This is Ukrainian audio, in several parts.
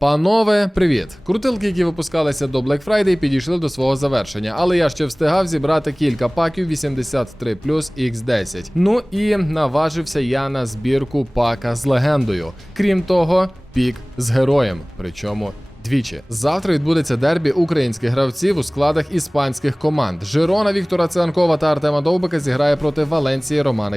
Панове, привіт! Крутилки, які випускалися до Black Friday, підійшли до свого завершення, але я ще встигав зібрати кілька паків 83 X10. Ну і наважився я на збірку пака з легендою. Крім того, пік з героєм. Причому. Двічі завтра відбудеться дербі українських гравців у складах іспанських команд. Жирона Віктора Циганкова та Артема Довбика зіграє проти Валенції Романа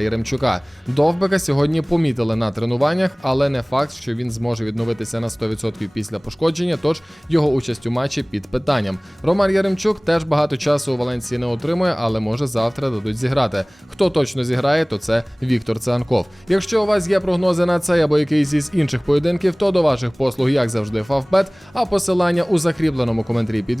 Єремчука. Довбика сьогодні помітили на тренуваннях, але не факт, що він зможе відновитися на 100% після пошкодження. Тож його участь у матчі під питанням. Роман Яремчук теж багато часу у Валенції не отримує, але може завтра дадуть зіграти. Хто точно зіграє, то це Віктор Циганков. Якщо у вас є прогнози на цей або якийсь із інших поєдинків, то до ваших послуг, як завжди, Фавбет, а посилання у закріпленому коментарі під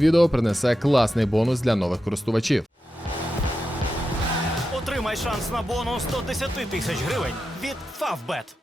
відео принесе класний бонус для нових користувачів. Отримай шанс на бонус 110 тисяч гривень від Favbet.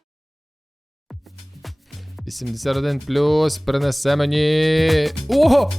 81 плюс принесе мені. Ого!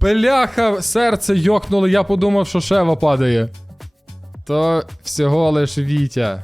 Бляха, серце йокнуло, я подумав, що шева падає. То всього лиш Вітя.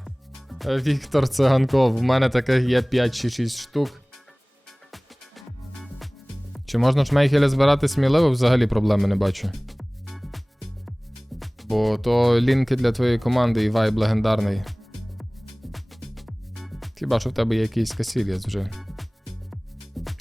Віктор Циганков. У мене таких є 5 чи 6 штук. Чи можна шмейхеля збирати сміливо? Взагалі проблеми не бачу. Бо то лінки для твоєї команди і вайб легендарний. Хіба що в тебе є якийсь касіліс вже.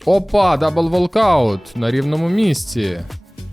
Опа, дабл волкаут на рівному місці.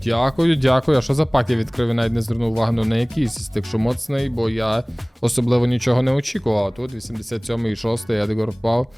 Дякую, дякую. А що за я відкрив і навіть не звернув увагу на якийсь з тих, що моцний, бо я особливо нічого не очікував. Тут 87 і 6 Едгар впав.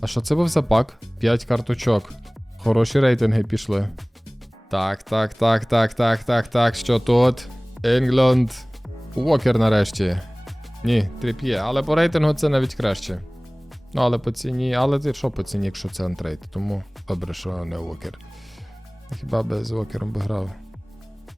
А що це був за пак? 5 карточок. Хороші рейтинги пішли. Так, так, так, так, так, так, так. Що тут? Інгланд. Уокер нарешті. Ні, тріп'є, але по рейтингу це навіть краще. Ну, але по ціні, але ти що по ціні, якщо це антрейд, тому добре, що не Уокер. Хіба би з Уокером би грав.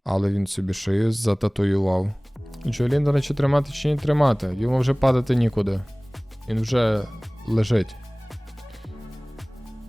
Але він собі шию зататуював. Джо до речі, тримати чи не тримати? Йому вже падати нікуди. Він вже лежить.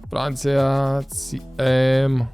Франція CM.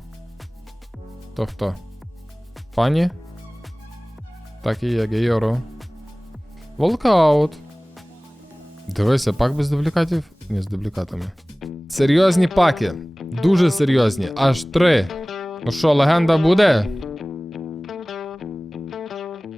То хто? Пані? Так і є, Гейоро. Волкаут. Дивися, пак без дублікатів? Ні, з дублікатами. Серйозні паки. Дуже серйозні. Аж три. Ну що, легенда буде?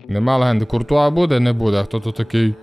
Нема легенди. Куртуа буде? Не буде. А хто тут такий?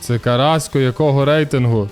Це Карасько, якого рейтингу?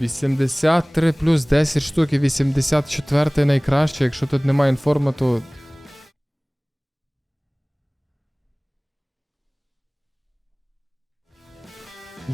Вісімдесят три плюс 10 штук і 84 найкраще. Якщо тут немає інформату,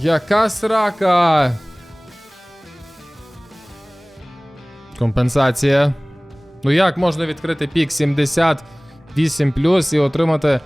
Яка срака? Компенсація. Ну як можна відкрити пік 78 плюс і отримати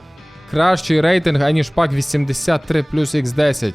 кращий рейтинг, аніж пак 83 плюс X10?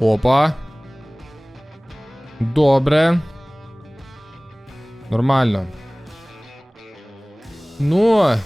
Опа. Добре. Нормально. Ну.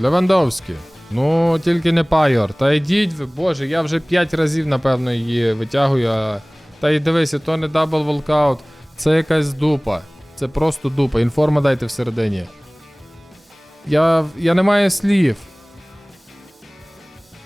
Левандовський. Ну, тільки не пайор. Та йдіть ви, боже, я вже 5 разів, напевно, її витягую. А... Та й дивися, то не дабл волкаут. Це якась дупа. Це просто дупа. Інформа дайте всередині. Я. Я не маю слів.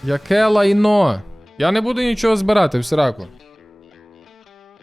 Яке лайно? Я не буду нічого збирати в сраку.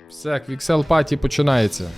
Все, квіксел паті починається.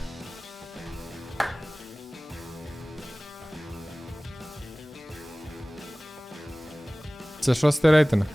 Це шостий рейтинг.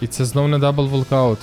І це знов не дабл волкаут.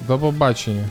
До побачення.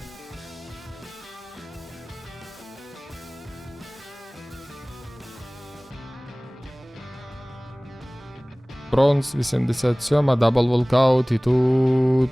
Бронз 87, дабл волкаут і тут.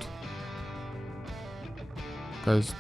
Якась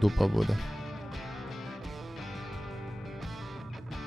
дупа буде.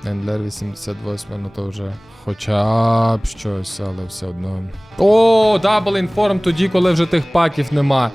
Ендлер 88, ну то вже хоча б щось, але все одно. О, дабл інформ тоді, коли вже тих паків нема.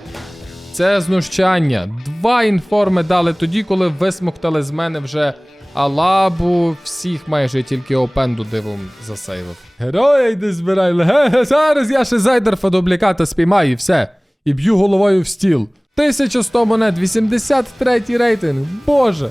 Це знущання. Два інформи дали тоді, коли висмоктали з мене вже Алабу, всіх майже тільки опенду дивом засейвив. Героя йди збирай, леге, зараз я ще зайдерфа дубліката спіймаю і все. І б'ю головою в стіл. 1100 монет, 83 рейтинг, боже.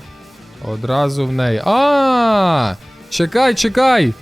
Одразу в неї. А! Чекай, чекай!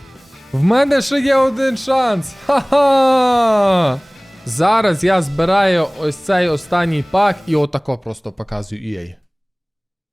В мене ще є один шанс. Ха-ха! Зараз я збираю ось цей останній пак і отако просто показую EA.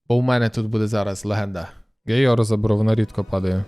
Бо у мене тут буде зараз легенда. Я його розобрав, вона рідко падає.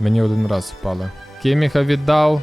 Мені один раз впало. Кіміха віддав,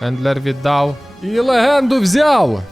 Ендлер віддав. І легенду взяв!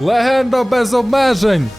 Легенда без обмежень!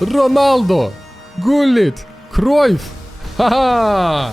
Роналдо! Гуліт! Кройф! Ха-ха!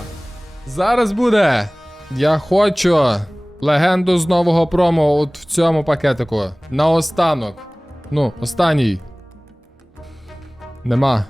Зараз буде! Я хочу легенду з нового промо от в цьому пакетику. Наостанок. Ну, останній. Нема.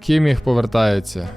Кіміх повертається.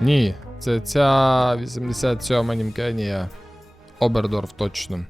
Ні, це ця 87 Німкенія. Обердорф точно.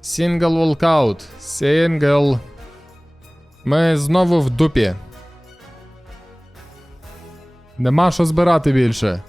Сінгл волкаут. Сінгл. Ми знову в дупі. Нема що збирати більше.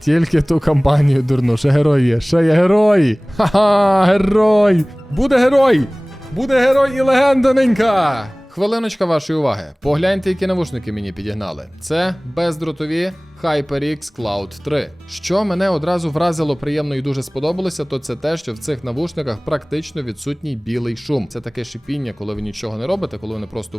Тільки ту кампанію дурну. Ще герой є. Ще є герой. Ха-ха, герой. Буде герой. Буде герой і легенда ненька. Хвилиночка вашої уваги. Погляньте, які навушники мені підігнали. Це бездротові HyperX Cloud 3. Що мене одразу вразило приємно і дуже сподобалося, то це те, що в цих навушниках практично відсутній білий шум. Це таке шипіння, коли ви нічого не робите, коли вони просто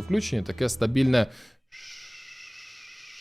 включені, таке стабільне.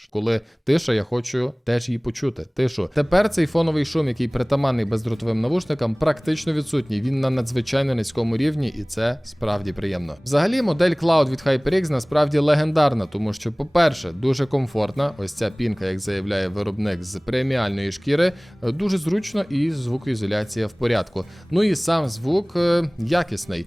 Коли тиша, я хочу теж її почути. Тишу. Тепер цей фоновий шум, який притаманний бездротовим навушникам, практично відсутній. Він на надзвичайно низькому рівні, і це справді приємно. Взагалі, модель Cloud від HyperX насправді легендарна, тому що, по-перше, дуже комфортна. Ось ця пінка, як заявляє виробник з преміальної шкіри, е, дуже зручно і звукоізоляція в порядку. Ну і сам звук е, якісний.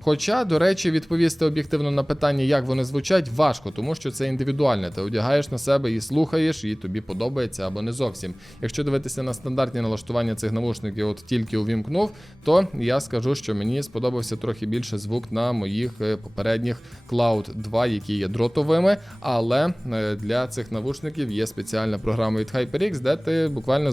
Хоча, до речі, відповісти об'єктивно на питання, як вони звучать, важко, тому що це індивідуальне. Ти одягаєш на себе і слухаєш, і тобі подобається або не зовсім. Якщо дивитися на стандартні налаштування цих навушників, от тільки увімкнув, то я скажу, що мені сподобався трохи більше звук на моїх е, попередніх Cloud 2, які є дротовими. Але е, для цих навушників є спеціальна програма від HyperX, де ти буквально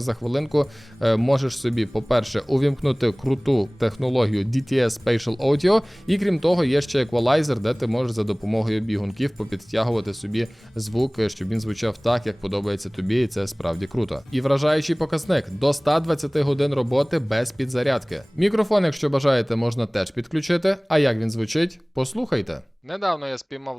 за хвилинку е, можеш собі, по-перше, увімкнути круту технологію DTS Spatial Audio, і крім того, є ще еквалайзер, де ти можеш за допомогою бігунків попідтягувати собі звук, щоб він звучав так, як подобається тобі, і це справді круто. І вражаючий показник до 120 годин роботи без підзарядки. Мікрофон, якщо бажаєте, можна теж підключити. А як він звучить, послухайте. Недавно я спіймав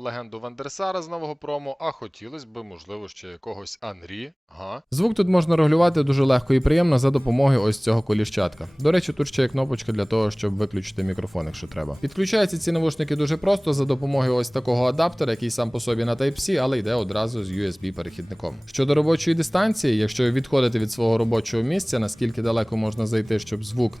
легенду Вандерсара з нового промо, а хотілося б, можливо, ще якогось Анрі. Ага. Звук тут можна регулювати дуже легко і приємно за допомогою ось цього коліщатка. До речі, тут ще є кнопочка для того, щоб виключити мікрофон, якщо треба. Підключаються ці навушники дуже просто за допомогою ось такого адаптера, який сам по собі на Type-C, але йде одразу з USB-перехідником. Щодо робочої дистанції, якщо відходити від свого робочого місця, наскільки далеко можна зайти, щоб звук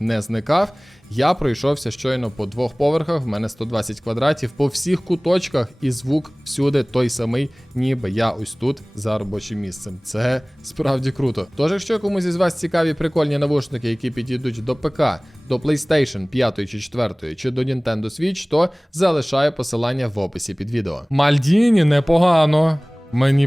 не зникав, я пройшовся щойно по двох поверхах, в мене 120 квадратів, по всіх куточках, і звук всюди той самий, ніби я ось тут за робочим місцем. Це справді круто. Тож, якщо комусь із вас цікаві прикольні навушники, які підійдуть до ПК, до PlayStation 5 чи 4 чи до Nintendo Switch, то залишаю посилання в описі під відео. Мальдіні непогано. Мені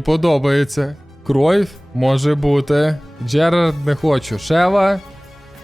подобається. Кройф може бути. Джерард не хочу. Шева.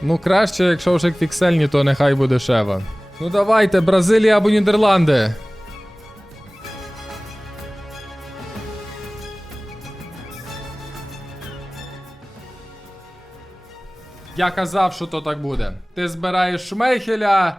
Ну, краще, якщо вже піксельні, то нехай буде Шева. Ну давайте, Бразилія або Нідерланди. Я казав, що то так буде. Ти збираєш Шмейхеля.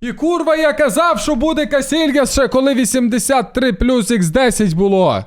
І курва, я казав, що буде Касільгас ще коли 83 плюс Х10 було.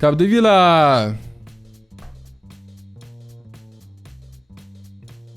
Кавдевіла.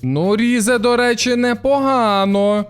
Ну, різе, до речі, непогано.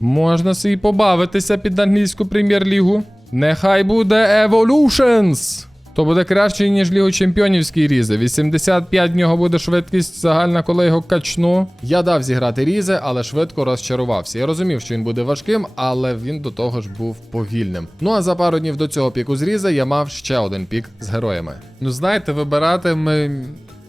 Можна собі побавитися під англійську прем'єр-лігу. Нехай буде Evolutions. То буде краще, ніж Лігу Чемпіонівський різе. 85 в нього буде швидкість загальна, коли його качну. Я дав зіграти різе, але швидко розчарувався. Я розумів, що він буде важким, але він до того ж був повільним. Ну а за пару днів до цього піку з різе я мав ще один пік з героями. Ну знаєте, вибирати ми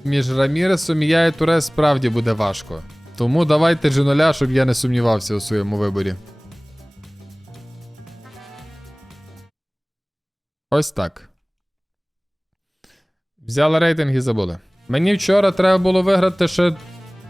між Раміресом і я і Туре справді буде важко. Тому давайте Джиноля, щоб я не сумнівався у своєму виборі. Ось так. Взяли рейтинг і забули. Мені вчора треба було виграти ще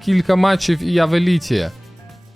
кілька матчів, і я в еліті.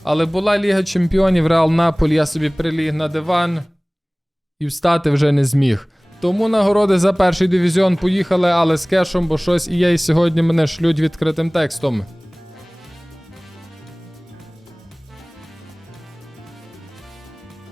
Але була Ліга Чемпіонів, Реал Наполі, я собі приліг на диван і встати вже не зміг. Тому нагороди за перший дивізіон поїхали, але з кешом, бо щось EA сьогодні мене шлють відкритим текстом.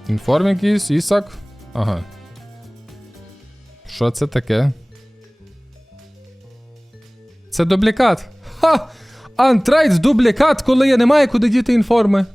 Інформ якийсь, Ісак. Ага. Що це таке? Це дублікат. Ха! Антрайт дублікат, коли я не маю куди діти інформи.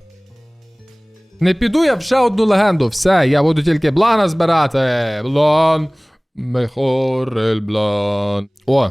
Не піду я в ще одну легенду. Все, я буду тільки блана збирати. Блан. Мехорель блан. О,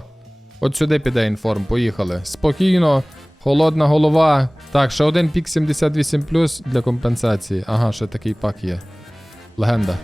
от сюди піде інформ. Поїхали. Спокійно. Холодна голова. Так, ще один пік 78 для компенсації. Ага, ще такий пак є. Легенда.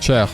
Чех.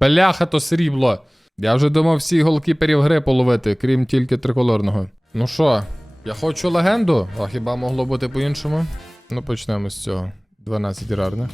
Бляха то срібло. Я вже думав всі голкіперів гри половити, крім тільки триколорного. Ну що, я хочу легенду, а хіба могло бути по-іншому? Ну почнемо з цього. 12 рарних.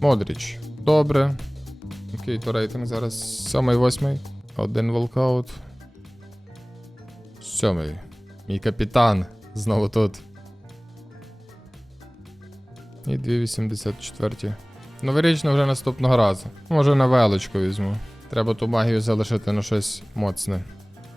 Модріч. Добре. Окей, то рейтинг зараз 7-8. Один волкаут. Сьомий. Мій капітан. Знову тут. І 284. Новорічно вже наступного разу. Може на велочку візьму. Треба ту магію залишити на щось моцне.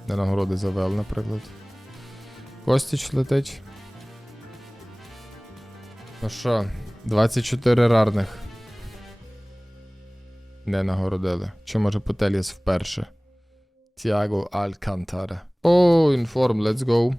Де нагороди за вел, наприклад. Костіч летить. Ну що, 24 рарних. Не нагородили. Чи може Потеліс вперше? Тіаго Алькантара. О, інформ, let's go.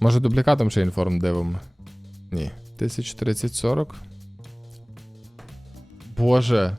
Може дублікатом ще інформ дивимо? Ні. 1030-40. Боже.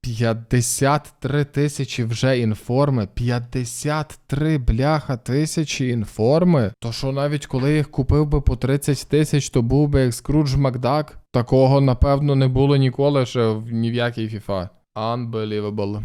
53 тисячі вже інформи. 53 бляха тисячі інформи. То що навіть коли їх купив би по 30 тисяч, то був би як Скрудж Макдак. Такого, напевно, не було ніколи ще в ні в якій FIFA. Unbelievable.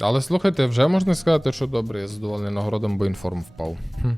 Але слухайте, вже можна сказати, що добре, я задоволений нагородом, бо інформ впав. Хм.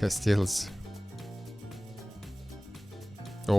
Кастілс. О,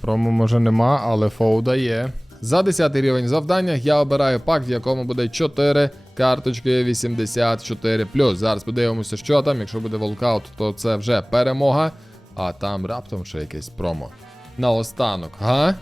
промо може нема, але фоуда є. За 10 рівень завдання я обираю пак, в якому буде 4 карточки 84 Зараз подивимося, що там. Якщо буде волкаут, то це вже перемога. А там раптом ще якесь промо. Наостанок, га?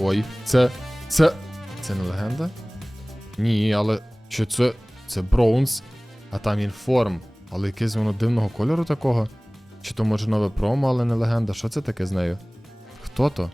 Ой, це. Це. Це не легенда? Ні, але. Чи це. Це бронз, а там інформ. Але якесь воно дивного кольору такого. Чи то може нове промо, але не легенда. Що це таке з нею? Хто то?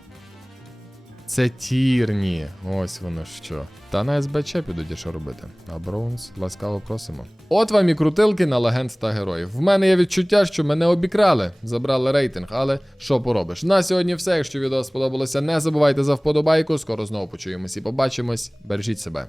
Це тірні. Ось воно що. Та на СБЧ підуть що робити. А Броунс, ласкаво просимо. От вам і крутилки на легенд та героїв. В мене є відчуття, що мене обікрали, забрали рейтинг, але що поробиш? На сьогодні все. Якщо відео сподобалося, не забувайте за вподобайку. Скоро знову почуємось і побачимось. Бережіть себе.